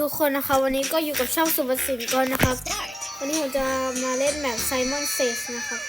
ทุกคนนะคะวันนี้ก็อยู่กับช่องสุภสินก่อนนะครับ วันนี้ผมจะมาเล่นแมปไซมอนเซสนะครับ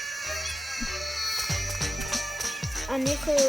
อันนี้คือ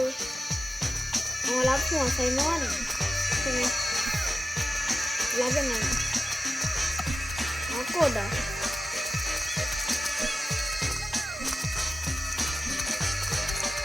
เอามารับหัวไซมอนใช่ไหมรับยังไงเอากดเหรอ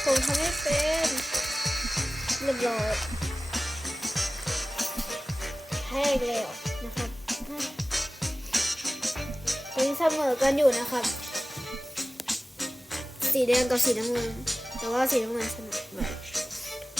ผมทำไม่เป็นเรียบร้อยแห้งแล้ว นนี้เสมอกันอยู่นะครับ สีแดงกับสีน้ำเงิน แต่ว่าสีน้ำเงินชนะไป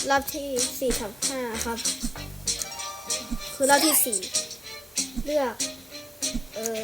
รอบที่สี่ทับห้าครับ คือรอบที่สี่เลือก เออ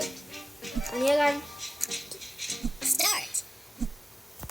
อันนี้กัน Start.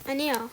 อันนี้เหรอ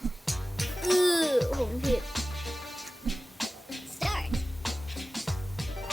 อือผมผิด Start.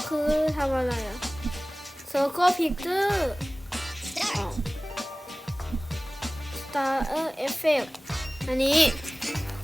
คือทำอะไรอะโซโก้พิกเกอร์ Star เออเอฟเฟกอันนี้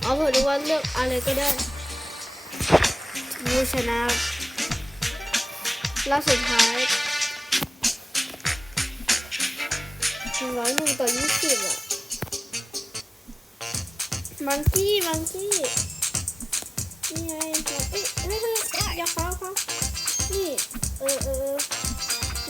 เอาผมดูว่าเลือกอะไรก็ได้มูชนะรอบสุดท้ายหนึ่งร้อยหนึ่งต่อยี่สิบอะมังกี้มังกี้นี่ไงเอ้ยเฮ้ยเฮ้ยอย่าเขาเขานี่เออเออเออ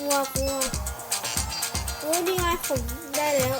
งัวงัวโอ้นี่ไงผมได้แล้ว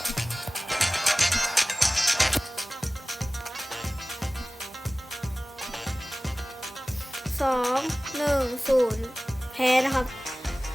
หนึ่งศูนย์แพ้นะครับ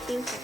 ทีมผม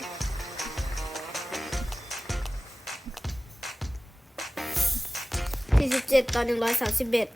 สี่สิบเจ็ดต่อหนึ่งร้อยสามสิบเอ็ด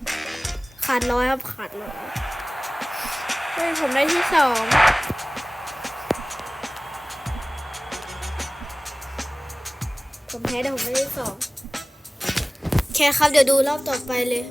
ขาดร้อยครับขาดร้อยเฮ้ยผมได้ที่สองผมแพ้แต่ผมไม่ได้ที่สองโอเคครับเดี๋ยวดูรอบต่อไปเลย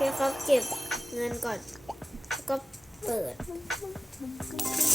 โอเคครับเก็บเงินก่อน ก็เปิด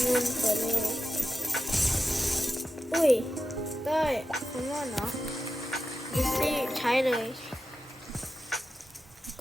เงินเปิดเลย อุ้ยได้คำว่าเนาะดิสซี่ใช้เลย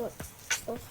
กด โอเค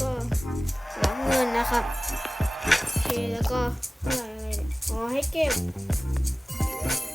ก็รับเงินนะครับ โอเค แล้วก็อะไรอะไรอ๋อให้เก็บ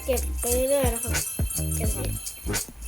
เก็บไปเรื่อยๆนะครับ เก็บนี่นี่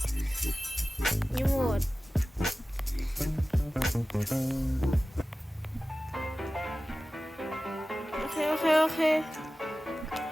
โอเค โอเค โอเค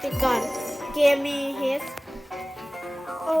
ปิดก่อน เกมมีเฮสโอ้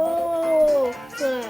คืออะไร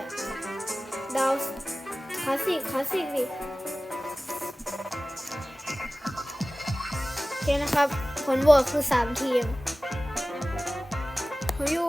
ดาวคลาสสิกคลาสสิกดิโอเคนะครับ ผลโหวตคือ 3 ทีมเขาอยู่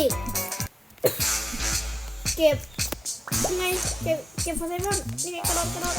สสิกเก็บยังไงเก็บเก็บโพไซมอนยังไงกระโดดกระโดด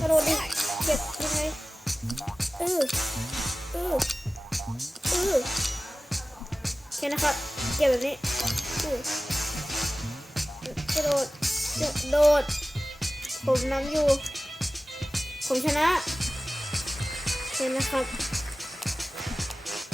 กระโดดดิเก็บยังไงเออเออเออโอเคนะครับเก็บแบบนี้อือกระโดดกระโดดผมนำอยู่ ผมชนะโอเคนะครับ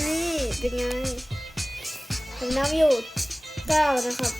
นี่เป็นไงผมนับอยู่ เก้านะครับ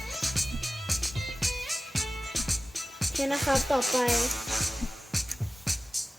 โอเคนะครับต่อไป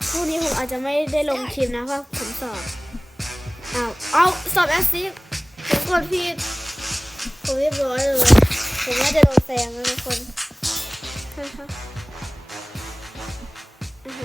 พรุ่งนี้ผมอาจจะไม่ได้ลงคลิปนะเพราะผมสอบเอาเอาสอบแอสซิสผมกดผิดผมเรียบร้อยเลย ผมน่าจะโดนแซงนะทุกคนโอ้โห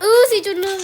เออสี่จุดหนึ่ง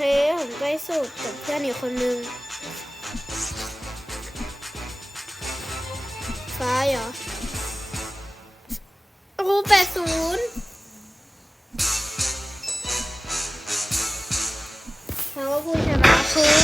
เคผมใกล้สุดกับเพื่อนอีกคนนึง ฟ้าเหรอโอ้โหแปดศูนย์ถามว่าผู้ชนะคือ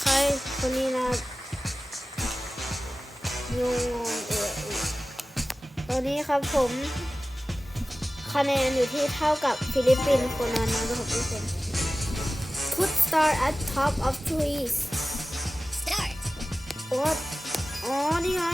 ใครคนนี้นะงงเออเออตอนนี้ครับผมคะแนนอยู่ที่เท่ากับฟิลิปปินส์คนนั้นนะครับทุกคน Put star at top of trees star โอ้อ๋อ นี่ไง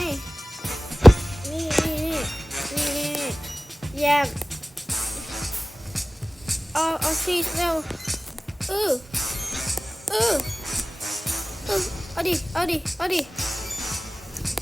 นี่นี่นี่นี่นี่แยบเอาเอาชีสเร็วเออเออเออเอาดิ เอาดิ เอาดิ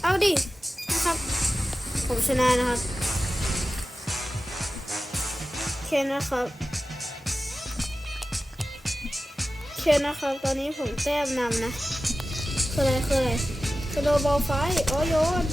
เอาดิ นะครับ ผมชนะนะครับ โอเคนะครับ เคนะครับ ตอนนี้ผมแต้มนำนะคืออะไรคืออะไรกระโดดบอลไฟอ๋อโยน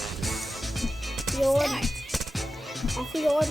โยน Start. อ๋อคือโยน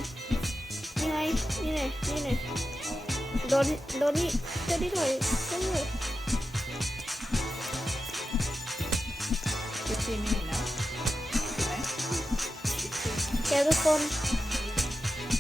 นี่ไง นี่ไงนี่ไงโดน โดนนี่เจ้านี่ถอยเจ้านี่ถอย15 minutes now. Okay. แกทุกคน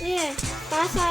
นี่ไงปลาใส่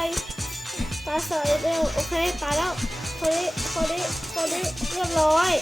ปลาใส่เร็วโอเคปลาแล้ว คนนี้คนนี้คนนี้เรียบร้อย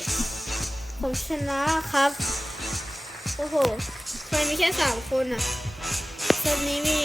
ผมชนะครับ โอ้โหทำไมมีแค่สามคนอะเซตนี้มี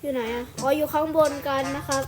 อยู่ไหนอะอ๋อ อยู่ข้างบนกันนะครับ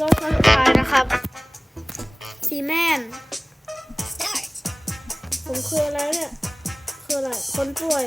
รอบสุดท้ายนะครับ ซีแมน ผมคืออะไรเนี่ย คืออะไร คนป่วย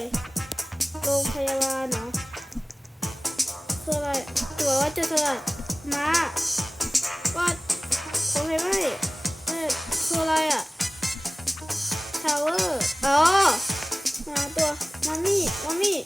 โรงพยาบาลเนาะคืออะไรตัวว่าจะสลัด ม้าว่าโอเคไหมเออคืออะไรอะทาวเวอร์อ๋อมาตัวมามี่มามี่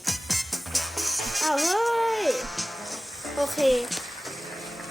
อ้าวเฮ้ย โอเค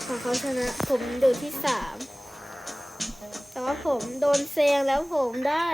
ของเขาชนะ ผมดูที่สามแต่ว่าผมโดนเซงแล้วผมได้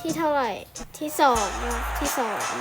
ที่เท่าไหร่ที่สองนะที่สอง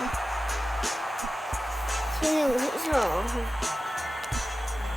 ที่หนึ่งที่สองค่ะ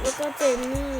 แล้วก็เจนนี่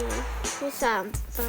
ที่สามไป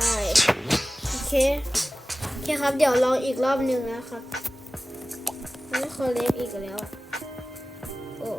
โอเคโอเคครับ เดี๋ยวลองอีกรอบหนึ่งนะครับไม่คอเล็กอีกแล้วอะโอ้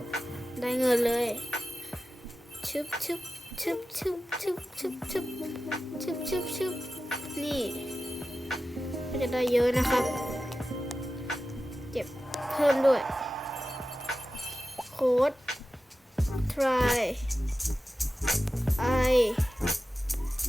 ได้เงินเลยชึบชึบชึบชึบชึบชึบชึบชึบชึบชึบนี่ก็จะได้เยอะนะครับเก็บเพิ่มด้วยโค้ด try I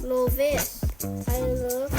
love it I love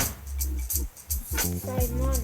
Simon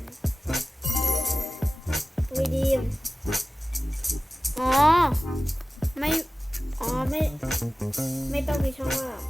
redeem อ๋อ ไม่ อ๋อ ไม่ ไม่ต้องมีช่องว่าง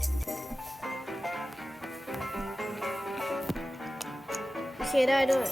โอเคได้ด้วย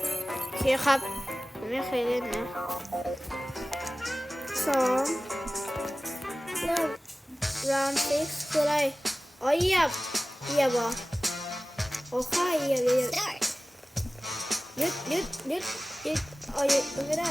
โอเคครับผมไม่เคยเล่นนะสองเริ่ม round six คืออะไร อ๋อเหยียบเหยียบเหรอโอ้ค่อยเหยียบเหยียบ Start. ยึดยึดยึดยึดเอายึดมันไม่ได้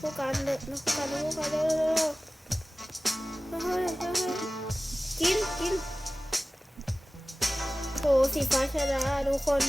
ผู้การเลยนะผู้การนะผู้การเร็วเร็วเร็วเฮ้ยเฮ้ยเฮ้ยเฮ้ยกินกินโหสีฟ้าชนะทุกคน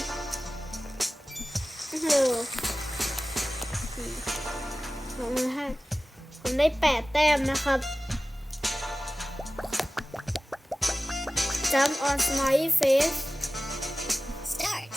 โอ้โหผมให้ผมได้แปดแต้มนะครับ Jump on smiley face Start.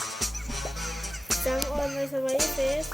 Jump on my smiley face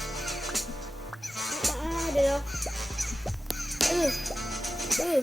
อ่าเดี๋ยวอืออือ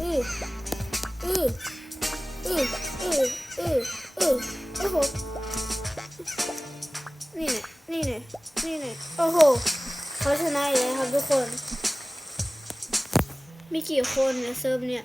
อืออืออืออืออืออือโอ้โหนี่เนี่ยนี่เนี่ยนี่เนี่ยโอ้โหเขาชนะอีกแล้วครับทุกคน มีกี่คนเนี่ยเซิร์ฟเนี่ย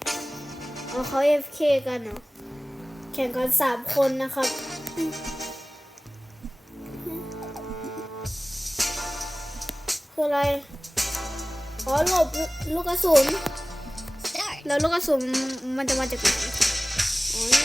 เอาเขา FK กันเนาะ แข่งกันสามคนนะครับ คืออะไร อ๋อหลบลูกกระสุน Start. แล้วลูกกระสุนมันจะมาจากไหนอ๋อนี่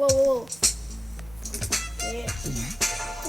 ว้าวว้าวเอ๊ะ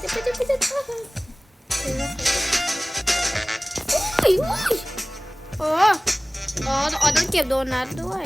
จะไปจะไปจะไปเห็นไหมโอ้ยโอ้ยอ๋ออ๋อ อ๋อ ต้องเก็บโดนัทด้วย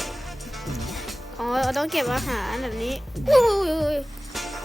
อ๋ออ๋อต้องเก็บอาหารแบบนี้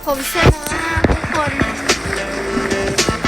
ผมชนะทุกคนเนี่ยทุกคน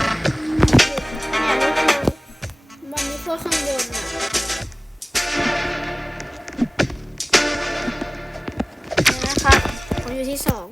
มันมีพวกข้างบนอะนะครับผมอยู่ที่สอง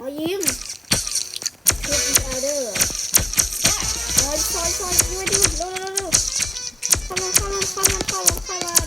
อ๋อยิ้มคืออีออเดอร์อ๋อซอยซอยช่วยดิเร็วเร็วเร็วเข้ามาเข้ามาเข้ามาเข้ามาเข้ามา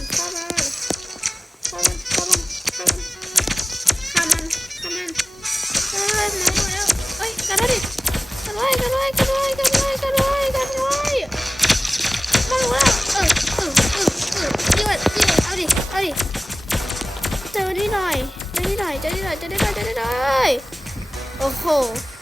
หน่อยจะได้หน่อยจะได้หน่อยโอ้โห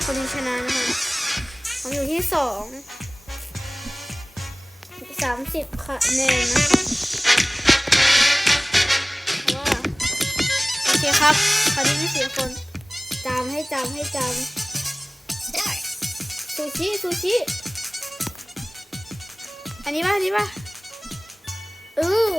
คนชนะนะคะผมอยู่ที่สองสามสิบคะแนนนะว้าโอเคครับคราวนี้มีสี่คนจำให้จำให้จำซูชิซูชิ อันนี้ป่ะ อันนี้ป่ะออ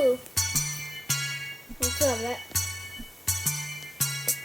ผมเกือบแล้ว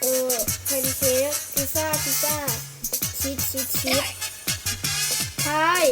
เออแพนเค้กพิซซ่าพิซซ่าชีสชีสชีสพาย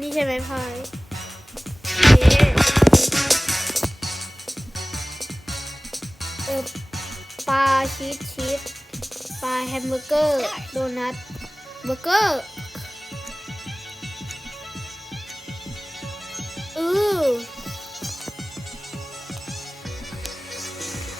นี่ใช่ไหมพายเอ๊ะเออปลาชีสชีสปลาแฮมเบอร์เกอร์ โดนัทเบอร์เกอร์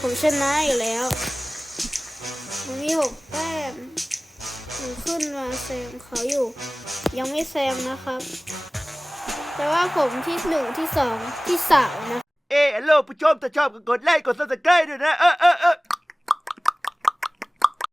ผมชนะอยู่แล้วผมมีหกแต้มผมขึ้นมาแซงเขาอยู่ ยังไม่แซงนะครับ แต่ว่าผมที่หนึ่งที่สองที่สามนะ เออฮัลโหลผู้ชมถ้าชอบก็กดไลค์กดซับสไครต์ด้วยนะ เออเออเออ